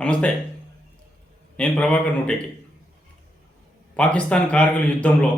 నమస్తే. నేను ప్రభాకర్ నూటేకి పాకిస్తాన్ కార్గిల్ యుద్ధంలో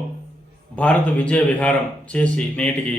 భారత్ విజయ విహారం చేసి నేటికి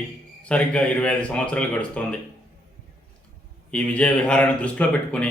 సరిగ్గా ఇరవై ఐదు సంవత్సరాలు గడుస్తోంది. ఈ విజయ విహారాన్ని దృష్టిలో పెట్టుకుని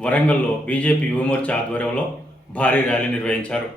వరంగల్లో బీజేపీ యువమోర్చా ఆధ్వర్యంలో భారీ ర్యాలీ నిర్వహించారు.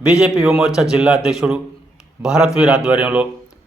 బీజేపీ యువమోర్చా జిల్లా అధ్యక్షుడు భారత్ వీర్ ఆధ్వర్యంలో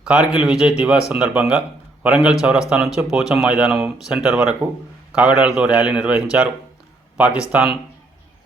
కార్గిల్ విజయ్ దివాస్ సందర్భంగా వరంగల్ చౌరస్తా నుంచి పోచం మైదానం సెంటర్ వరకు కాగడాలతో ర్యాలీ నిర్వహించారు. పాకిస్తాన్.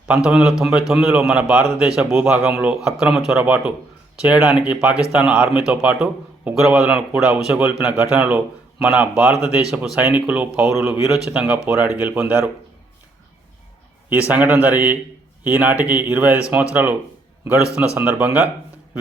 పంతొమ్మిది వందల తొంభై తొమ్మిదిలో మన భారతదేశ భూభాగంలో అక్రమ చొరబాటు చేయడానికి పాకిస్తాన్ ఆర్మీతో పాటు ఉగ్రవాదులను కూడా ఉషగొల్పిన ఘటనలో మన భారతదేశపు సైనికులు పౌరులు వీరోచితంగా పోరాడి గెలుపొందారు. ఈ సంఘటన జరిగి ఈనాటికి ఇరవై ఐదు సంవత్సరాలు గడుస్తున్న సందర్భంగా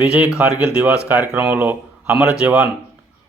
విజయ్ కార్గిల్ దివాస్ కార్యక్రమంలో అమర జవాన్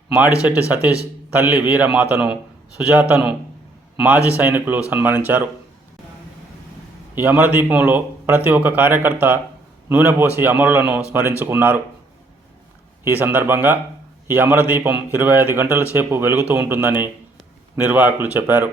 మాడిశెట్టి సతీష్ తల్లి వీరమాతను సుజాతను మాజీ సైనికులు సన్మానించారు. ఈ అమరదీపంలో ప్రతి ఒక్క కార్యకర్త నూనె పోసి అమరులను స్మరించుకున్నారు. ఈ సందర్భంగా ఈ అమరదీపం ఇరవై ఐదు గంటల సేపు వెలుగుతూ ఉంటుందని నిర్వాహకులు చెప్పారు.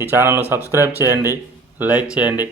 ఈ ఛానల్ను సబ్స్క్రైబ్ చేయండి లైక్ చేయండి.